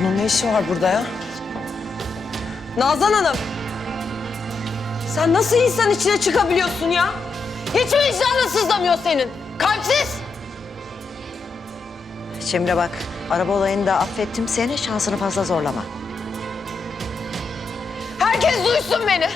Bunun ne işi var burada ya? Nazan Hanım! Sen nasıl insan içine çıkabiliyorsun ya? Hiç mi vicdanın sızlamıyor senin? Kalpsiz! Cemre bak, araba olayında affettim seni, şansını fazla zorlama. Herkes duysun beni.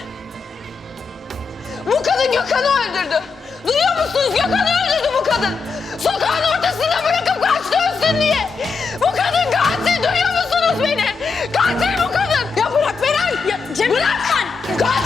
Bu kadın Gökhan'ı öldürdü. Duyuyor musunuz? Gökhan'ı öldürdü bu kadın. Sokağın ortasında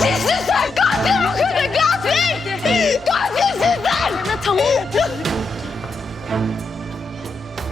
Katilsin sen. Katil bu kadın. Katil. Katilsin sen. Tamam.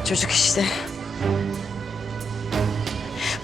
Çocuk işte.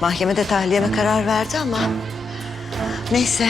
Mahkemede tahliyeme karar verdi ama... Neyse,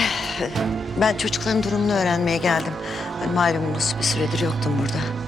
ben çocukların durumunu öğrenmeye geldim. Ben malumunuz bir süredir yoktum burada.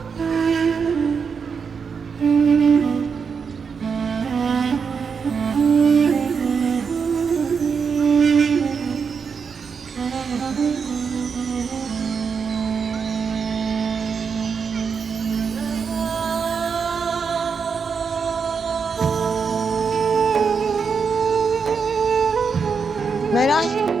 Meral.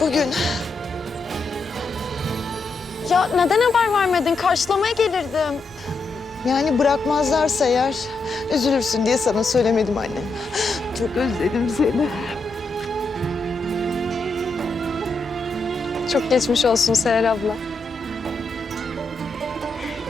Bugün Ya neden haber vermedin? Karşılamaya gelirdim. yani bırakmazlarsa eğer üzülürsün diye sana söylemedim annem. Çok özledim seni. Çok geçmiş olsun Seher abla.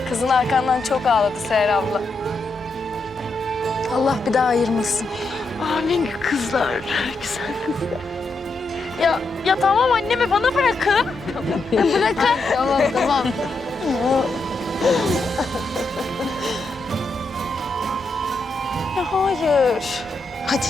Kızın arkandan çok ağladı Seher abla. Allah bir daha ayırmasın. Amin kızlar, güzel kızlar. Ya ya tamam annemi bana bırakın. bırakın. tamam tamam. ya hayır. Hadi,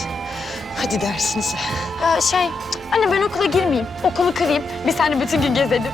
hadi dersinize. Ya şey anne ben okula girmeyeyim. Okulu kırayım. Biz seninle bütün gün gezelim.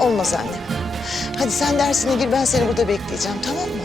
Olmaz annem. Hadi sen dersine gir, ben seni burada bekleyeceğim, tamam mı?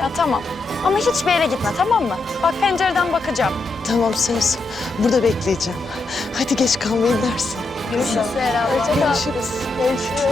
Ya tamam. Ama hiçbir yere gitme tamam mı? Bak pencereden bakacağım. Tamam söz. Burada bekleyeceğim. Hadi geç kalmayın dersin. Görüşürüz abla. Görüşürüz. Görüşürüz.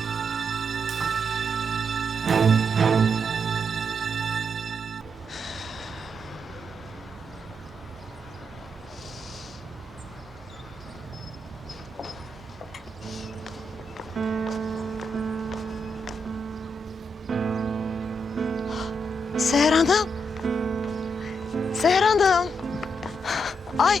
Ay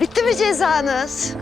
bitti mi cezanız?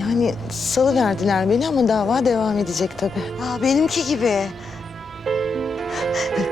Yani salı verdiler beni ama dava devam edecek tabii. Aa, benimki gibi.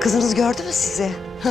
Kızınız gördü mü sizi?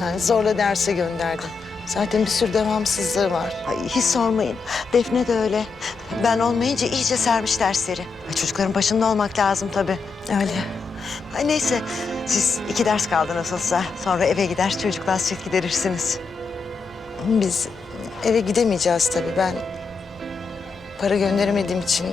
Yani zorla derse gönderdim. Zaten bir sürü devamsızlığı var. Ay hiç sormayın. Defne de öyle. Ben olmayınca iyice sermiş dersleri. Ay, çocukların başında olmak lazım tabii. Öyle. Ay neyse siz iki ders kaldı nasılsa. Sonra eve gider çocukla hasret giderirsiniz. Biz eve gidemeyeceğiz tabii. Ben para gönderemediğim için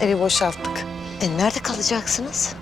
evi boşalttık. E nerede kalacaksınız?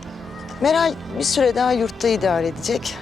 Meral bir süre daha yurtta idare edecek.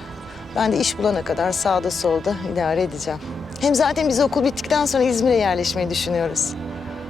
Ben de iş bulana kadar sağda solda idare edeceğim. Hem zaten biz okul bittikten sonra İzmir'e yerleşmeyi düşünüyoruz.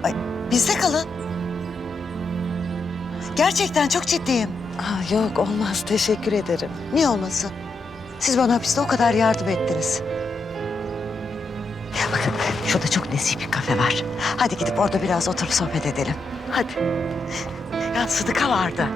Ay bizde kalın. Gerçekten çok ciddiyim. Aa, yok olmaz teşekkür ederim. Niye olmasın? Siz bana hapiste o kadar yardım ettiniz. Şurada çok nezih bir kafe var. Hadi gidip orada biraz oturup sohbet edelim. Hadi. Ya Sıdıka vardı.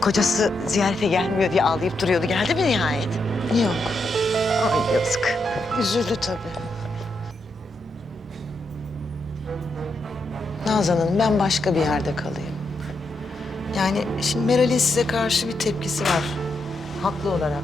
Kocası ziyarete gelmiyor diye ağlayıp duruyordu. Geldi mi nihayet? Yok Ay yazık. üzüldü tabii. Nazan Hanım ben başka bir yerde kalayım. Yani şimdi Meral'in size karşı bir tepkisi var. Haklı olarak.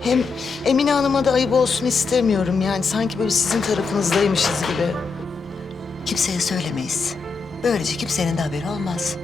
Hem Emine Hanım'a da ayıp olsun istemiyorum. Yani sanki böyle sizin tarafınızdaymışız gibi. Kimseye söylemeyiz. Böylece kimsenin de haberi olmaz.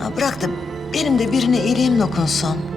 Ha, bırak da benim de birine iyiliğim dokunsun.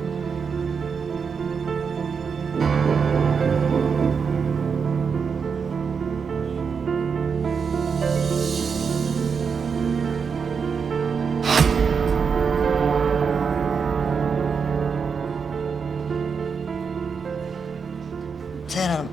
Seher Hanım,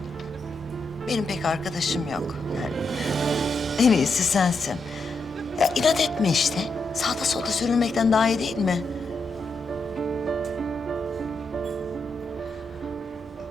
benim pek arkadaşım yok. En iyisi sensin. Ya inat etme işte. Sağda solda sürünmekten daha iyi değil mi?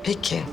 Peki.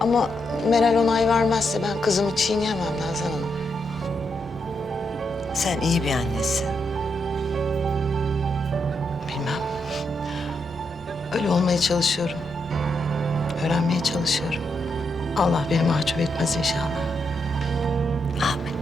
Ama Meral onay vermezse ben kızımı çiğneyemem Nazan Hanım. Sen iyi bir annesin. Bilmem. Öyle olmaya çalışıyorum. Öğrenmeye çalışıyorum. Allah beni mahcup etmez inşallah. Amin.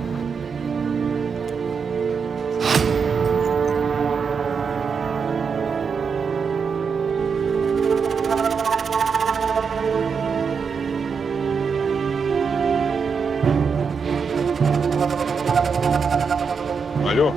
Alo.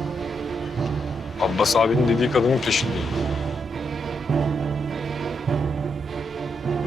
Abbas abinin dediği kadının peşindeyim.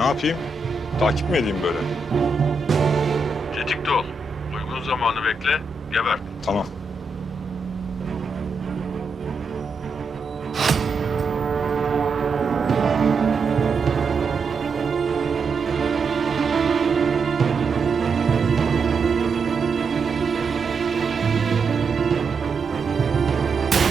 Ne yapayım? Takip mi edeyim böyle? Tetikte ol. Uygun zamanı bekle, geber. Tamam.